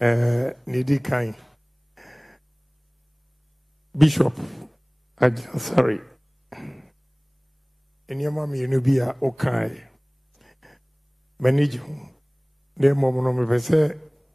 ɛɛ ne di kan bishop agyasare nneɛma mmienu bi a ɔkae m'ani gye ho na mmom no mepɛ sɛ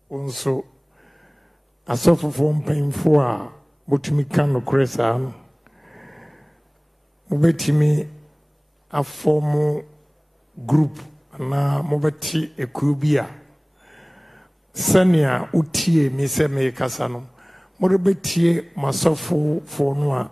wo nso asɔfofoɔ mpanyimfoɔ a motumi ka nokorɛ saa no. Mobɛtumi afɔ mo group anaa mobɛte ekuo bi a sɛnea wotie me sɛ merekasa no mode bɛtie masɔfofoɔ no a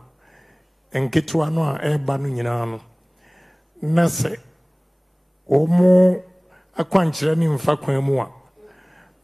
nketewa no a ɛreba no nyinaa no. Na sɛ wɔn akwankyerɛ ne mfa kwan mu a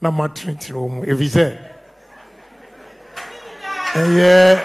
na moatenetene wɔ mu. Ɛfiri sɛ ɛyɛ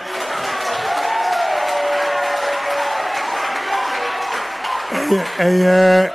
ɛyɛ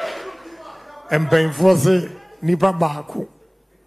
mpanyinfoɔ sɛ nipa baako.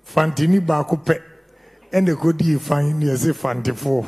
Fantini baako pɛ ɛna ɛkɔdii fan ne yɛsɛ fantefoɔ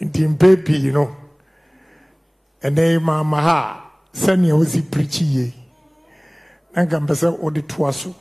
nti mpɛ pii no ɛnɛ maama ha sɛnea wosi pirikyi yie. Na nka mpɛ sɛ wode toa so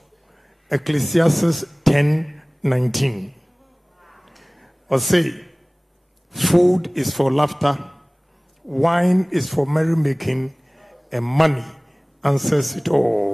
ecclesiastes 10 19 ɔse food is for laughter wine is for merrymaking and money answers it all.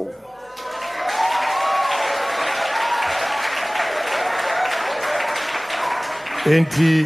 Enti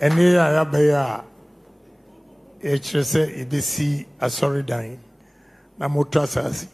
ɛne a yɛabɛyɛ a yɛkyerɛ sɛ yɛbɛsi asɔredan na moto asase.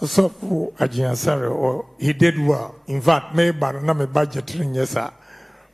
Ɔsɔfo Agyin-Asare or he did well. In fact meba no na me budget no nyɛ saa.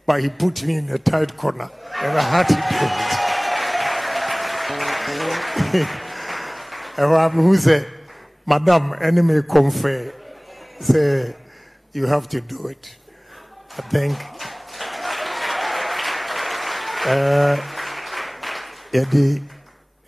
But he put me in a tight corner. And I had to do it. ɛhɔ a mehu sɛ madam ɛne me kɔmfɛ. Sɛ you have to do it i think uh, yɛde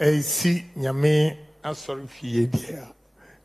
ɛsi nyame asɔre fie deɛ a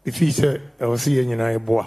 ɛfii sɛ ɛwɔ sɛ yɛ nyinaa ɛboa.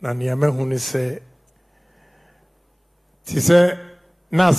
Na nea mahu ne sɛ te sɛ na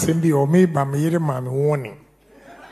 me yere me wone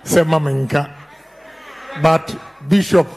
sɛ ma me nka. But bishop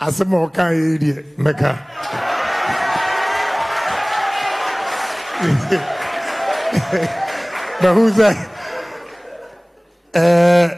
asɛm a ɔka yɛ deɛ mɛka mahu sɛ ɛɛ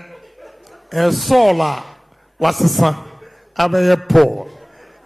ɛsɔɔl a wasesa. Abɛyɛ paul.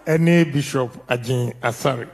Ɛne bishop agyen asare.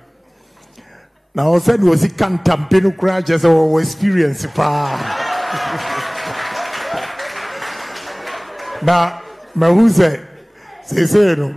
Na ɔsɛ de ɔsi ka ntampe no koraa kyerɛ sɛ wɔwɔ experience paa. Na mahu sɛ seesei no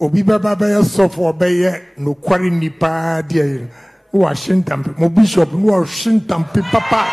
obi bɛba bɛyɛ sɔfo ɔbɛyɛ nokware nnipa deɛ yi no. Wahye ntampe mo bishop na wahye ntampe papa.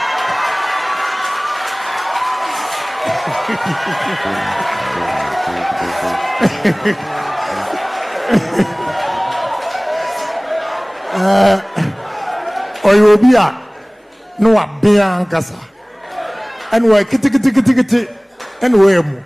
Ɔyɛ obi a na wabea ankasa. Ɛna wɔyɛ keteketekete ɛna wɔyɛ mu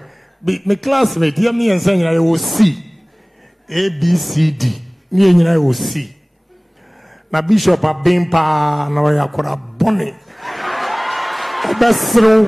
bi me classmate yɛ mmiɛnsa nyinaa yɛwɔ c abcd ne yɛ nyinaa yɛwɔ c na bishop aben paa na ɔyɛ akɔda bɔne ɔbɛserew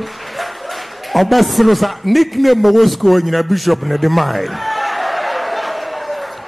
ɔbɛserew sa nickname wɔ school nyinaa bishop na de maaɛ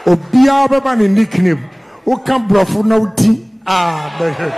obiara bɛba ne nickname woka borɔfo na woti a bɛhwɛ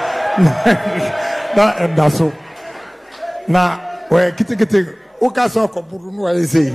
na ɛda so. Na wɔyɛ ketekete woka sɛ ɔkɔboro no wayɛ sɛ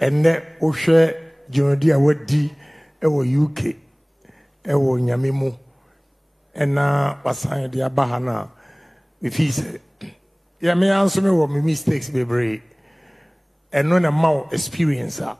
ɛnɛ wohwɛ dwumadi a wadi ɛwɔ uk ɛwɔ nyame mu. Ɛna wasan de aba ha no a mefii sɛ yɛmea nso mewɔ me mistakes bebree. Ɛno na ma wo experience a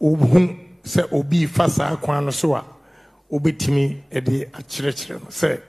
wohu sɛ obi fa saa kwan no so a wobɛtumi de akyerɛkyerɛ no. Sɛ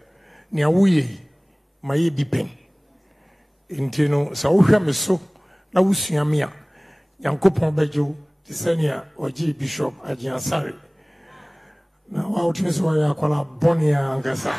nea woyɛ ma yɛ bi pɛn. Nti no sɛ wohwɛ me so na wosua me a nyankopɔn bɛgye wo te sɛnea ɔgye bishop agyeasare na wawotumi sɛ wɔyɛ akwala bɔne a ankasa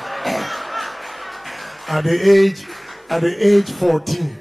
at the age at the age 14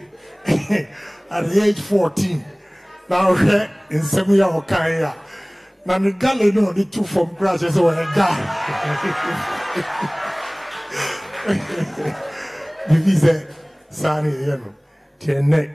at the age 14 na wohwɛ nsɛm yi a ɔkaeɛ a na ne gale no ɔde tu fam koraa kyerɛ sɛ wɔyɛ ga biribi sɛ saa ne ɛyɛ no nti ɛnɛ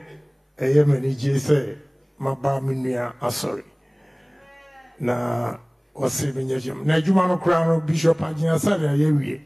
ɛyɛ m'anigye sɛ maba me na ɔse menyɛ kyɛm na adwuma no koraa no bishop agyina sare a yɛawie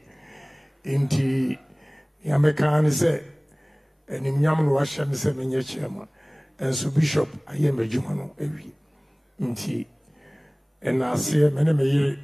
nti nea mɛka ne sɛ animnyam na wahyɛ me sɛ menyɛ kyerɛma ɛnso bishop ayɛ m'adwuma no awie. Nti ɛna aseɛ me ne me yere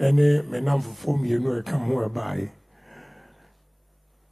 ɛne me namfofoɔ mmienu a ɛka ho ɛbaeɛ.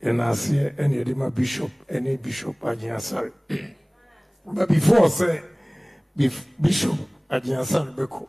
Ɛna aseɛ ɛne yɛde ma bishop ɛne bishop agyeasare but before sɛ bishop agyeasare bɛkɔ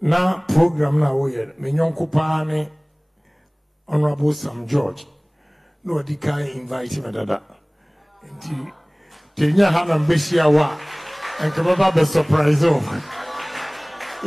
na program no a woyɛ no me nyɔnko paa ne honorable sam george na ɔde kan invite me dada. Nti tɛnya ha na mbɛhyia wo a ɛnka bɛba bɛ surprise o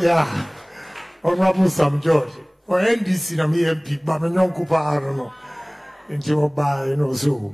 yeah honorable sam george ɔyɛ ndc na meyɛ mp ba me nyɔnko paa no no. Nti ɔbaeɛ na ɔsɛ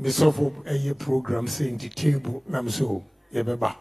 mesɔfo ɛyɛ program sɛ nti table na m sɛ yɛbɛba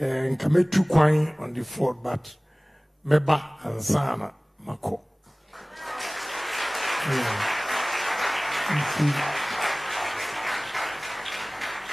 nka mɛtu kwan on the fourth but mɛba ansa na makɔ.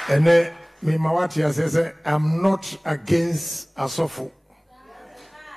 Ɛnɛ mema wate asɛ sɛ i'm not against asɔfo.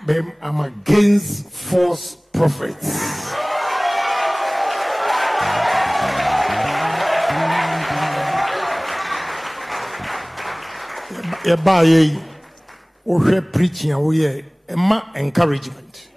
But i'm against false prophets. Yɛbaayɛ yi wohwɛ preaching a woyɛ ɛma encouragement.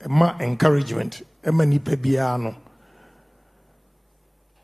Ɛma encouragement. Ɛma nipa biara no.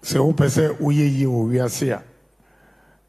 Sɛ wopɛ sɛ woyɛ yie wɔ wiase a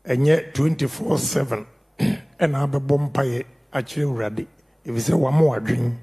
ɛnyɛ 24 7 ɛna abɛbɔ mpayɛ akyerɛ awurade. Ɛfiri sɛ wama wadwen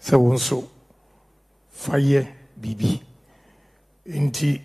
sɛ wo nso fa yɛ biribi. Nti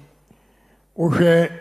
wohwɛ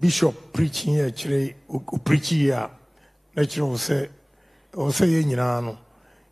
bishop preaching yɛ kyerɛ opreachi yi a na kyerɛ wo sɛ ɛwɔ sɛ yɛ nyinaa no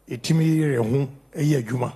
ɛtumi yɛ ho ɛyɛ adwuma.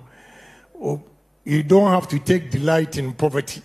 You don't have to take delight in poverty.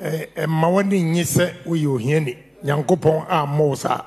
Ɛ- ɛmma w'ani nye sɛ woyɛ ohiani. Nyankopɔn ammɔ wo saa.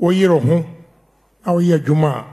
Woyere ho na woyɛ adwuma a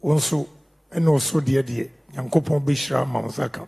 wo nso ɛne ɔso deɛ deɛ nyankopɔn bɛhyira ama wo nsa ka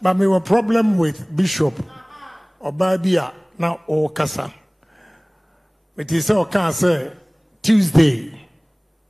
but mewɔ problem with bishop ɔbaa bi a na ɔrekasa. Mete sɛ ɔkaa sɛ tuesday.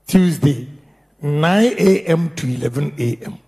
Tuesday 9 am to 11 am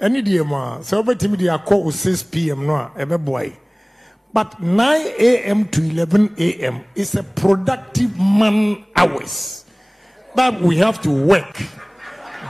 ɛne deɛ mu a sɛ wobɛtumi de akɔ wo 6 pm no a yi. But 9 am to 11 am is a productive man hours. That we have to work.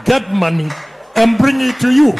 Get money. And bring it to you.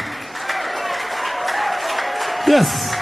Yes.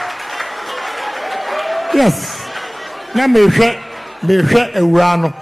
Yes. Na mehwɛ mehwɛ awura no.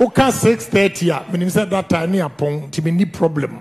Woka 630 a menim sɛ data ne apɔn nti menni problem.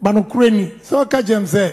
Ba nokorɛ ni sɛ woka kyɛm sɛ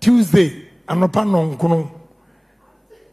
tuesday anɔpa nɔnkono.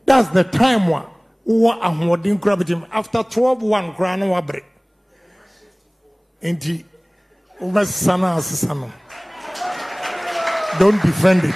That's the time a wowɔ ahoɔden kora bɛgyem after 12 1 koraa no wabere nti wobɛsesa no asesa no. Don't defend it.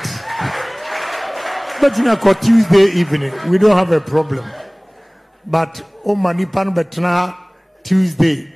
Bɛtumi akɔ tuesday evening. We don't have a problem but woma nipa no tuesday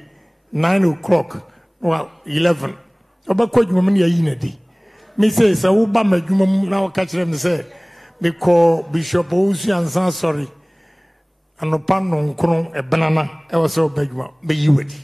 9 o'clock well 11 ɔbɛkɔ adwuma mu ne ayi no adi me sɛ woba ma adwuma mu na woka kyerɛ me sɛ mekɔ bishop ɔwɔsu ansa sɔre anɔpa nɔnkrono ɛbenana ɛwɔ sɛ ɔba adwuma bɛyi wadi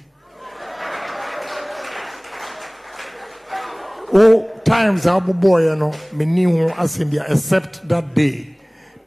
wo times a wobobɔɔeɛ no menni ho asɛm bia except that day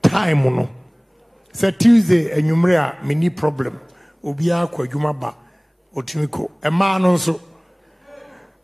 time no sɛ tuesday anwummerɛ a menni problem. Obiara kɔ adwuma ba ɔtumi kɔ ɛmaa no nso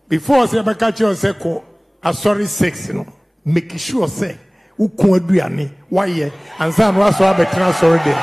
before sɛ yɛbɛka kyerɛ sɛ kɔ asɔre six no make sure sɛ woko aduane woayɛ ansa na woasɔ abɛtena asɔre dɛm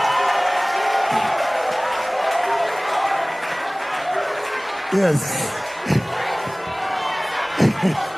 yes.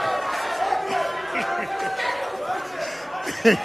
Eh,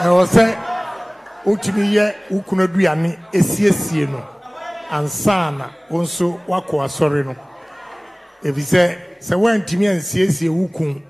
Ɛwɔ sɛ wotumi yɛ wo kunu aduane esiesie no ansa wo nso woakɔ asɔre no. Ɛfiri sɛ woantumi ansiesie wo kun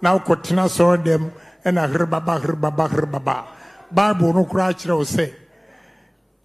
na wokɔtena asɔre dɛm ɛna herebaba herebaba herebaba bible no koraa kyerɛ wo sɛ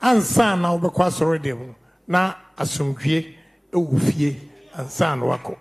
ansa wobɛkɔ asɔre dɛm na asomdwie ɛwɔ fie ansa na woakɔ.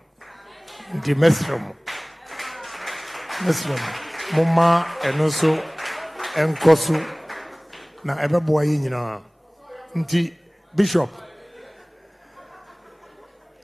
Nti mɛsrɛ mo. Mɛsrɛ mo. Momma ɛno nso ɛnkɔ so. Na ɛbɛboa yɛ nyinaa. Nti bishop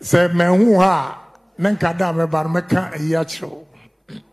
sɛ mahu ha a ne nka da a mɛba no mɛka ayi akyerɛ wo.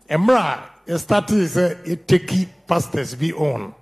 Mmerɛ a yɛstartee sɛ yɛteki pastors bi on.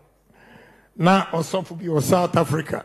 Na ɔsɔfo bi wɔ south africa.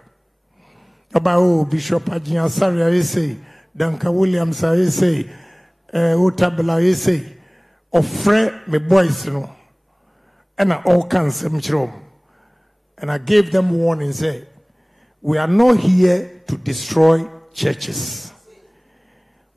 Ɔba o bishop agyina sare ayɛ sei danka williams ayɛ sei eh, otabela ayɛ sei ɔfrɛ me boys no. Ɛna ɔreka nsɛm kyerɛ wɔn and i gave them warning say we are not here to destroy churches.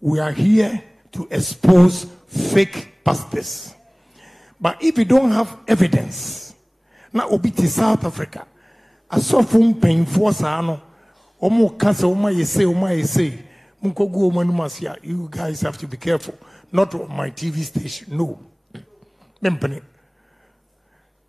We are here to expose fake pastors. But if you don't have evidence na obi te south africa asɔfo mpanyinfoɔ saa no wɔn ka sɛ wɔn ayɛ sei wɔn ayɛ sei. Mo nkɔgu wɔn you guys have to be careful. Not on my tv station no. Mempene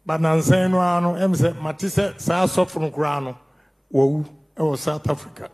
but nansan no ara no ɛm sɛ mate sɛ saa asɔfo no koraa no wɔwu ɛwɔ south africa.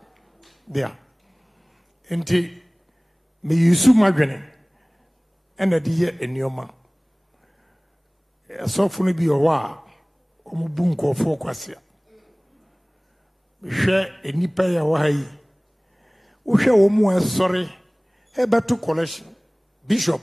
There nti meyisu madwene ɛna de yɛ nneɛma asɔfo no bi wɔ hɔ a wɔn bu nkɔɔfoɔ kwasia hwɛ nnipa a wɔ ha yi. Wohwɛ wɔn mu ɛsɔre ɛbɛto collection. Bishop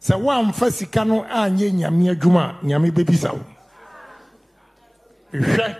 sɛ woamfa sika no anyɛ nyame adwuma a nyame bɛbisa wo. Hwɛ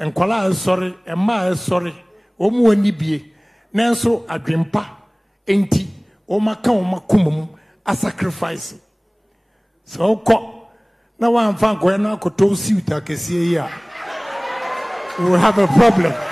nkwadaa a ɛsɔre mmaa a ɛsɔre wɔn mu ani bie. Nanso adwempa nti wɔn aka wɔn akoma mu asacrifice sɛ wokɔ na woamfa nkɔyɛ no akɔtɔ suit akɛseɛ yi a we will have a problem.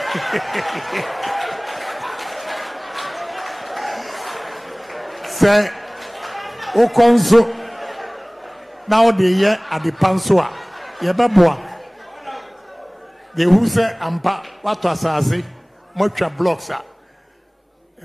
Sɛ wokɔ nso. Na wode yɛ adepa nso a yɛbɛboa. Yɛhu sɛ ampa woatɔ asase moatwa blocks a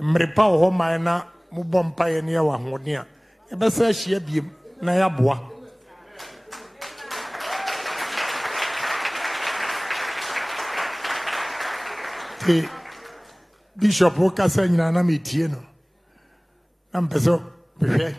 mmerepa wɔ hɔ man na mobɔ mpaeɛ no yɛwɔ ahoɔden a yɛbɛsɛ ahyia biem na yɛaboa. Te bishop wokasa nyinaa na metie no na mpɛ sɛ mehwɛ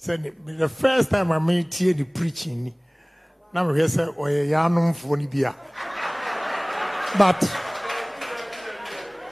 sɛ the first time a metie ne preaching ni na mehwɛ sɛ ɔyɛ yɛanomfoɔ no bi a. But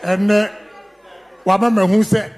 ɛnɛ wama mahu sɛ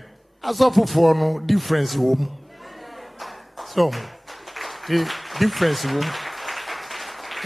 asɔfofoɔ no difference wɔ mu. So the difference wɔ mu.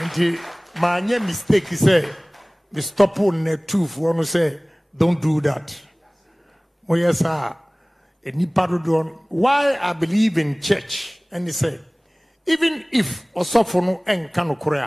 Nti maanyɛ mistake sɛ stop ne tufoɔ no sɛ don't do that. Moyɛ saa a nipa why i believe in church? Ɛne sɛ even if ɔsɔfo no ɛnka no korɛ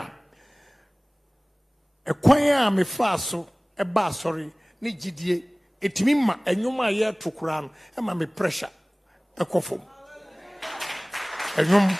a ɛkwan a mefaa so ɛba asɔre ne gyidie ɛtumi ma ɛnwom a yɛreto koraa no ɛma me pressure ɛkɔ fam. Ɛnwom.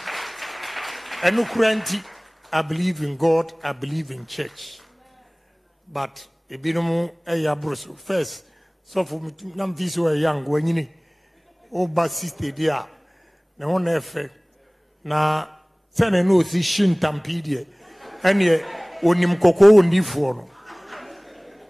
Ɛno koraa nti i believe in god i believe in church. But ebinom ɛyɛ aboro so first sɔfo nam fi so ɛyɛ ango anyini ɔba sista di a ne ho na ɛfɛ na sɛnɛ na osi hyi ntampi deɛ ɛneɛ onim kɔkɔɔ wɔ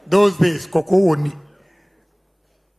those days kɔkɔɔ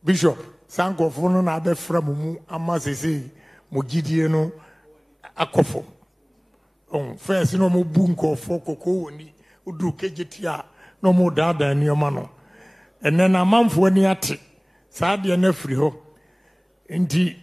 bishop saa no na abɛfra mo mu ama sese mo gyidie no akɔ fam ɔn first na bu nkɔfoɔ kɔkɔɔ wɔ ni a na wɔn daadaa nneɛma no. Ɛnɛ na amanfoɔ ani ate saa adeɛ no afiri hɔ nti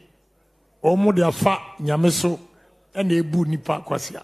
wɔn de afa nyame so ɛna ebu nipa kwasia.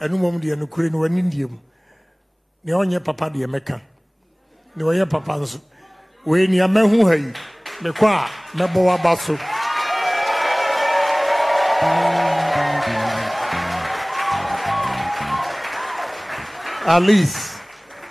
Ɛnum wɔn deɛ no kure no wɔn ani mu. Nea ɔnyɛ papa deɛ mɛka nea ɔyɛ papa nso. Wei nea mɛho ha yi. Mekɔ a mɛbɔ waba so. at least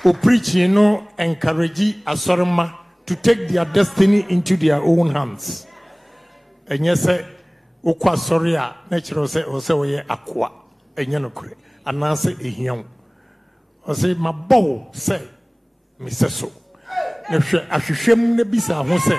o preaching no encourage asɔrima to take their destiny into their own hands ɛnyɛ sɛ wokɔ asɔre a na kyerɛ sɛ ɔsɛ wɔyɛ akoa ɛnyɛ no korɛ anaasɛ ehia wo ɔsɛ mabɔ wo sɛ mesɛ so na hwɛ ahwehwɛm na bisa ho sɛ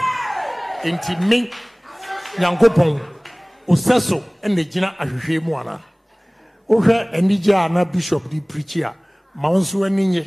nti me nyankopɔn osɛ so ɛna gyina ahwehwɛ mu ana wohwɛ anigye a na bishop de preachi a ma wo nso ani nye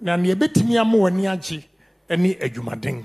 na nea ɛbɛtumi ama w'ani agye ne adwumaden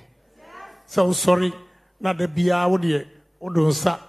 sɛ wosɔre na da biara wodeɛ wode nsa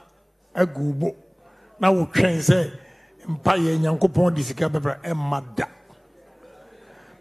agu bo na wotwɛn sɛ mpayɛ nyankopɔn de sika bɛbra ɛmma da.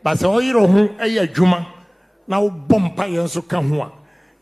Ba sɛ ɔyerɛ ho ɛyɛ adwuma na wobɔ mpayɛ nso ka ho a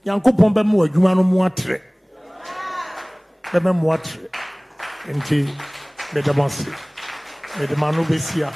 nyankopɔn bɛma w'adwuma no mu atrɛ. Bɛmɛ mmoa tere nti mede mo ase. Mede ma no bɛsi a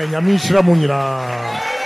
ɛnyame nhyira mu nyinaa.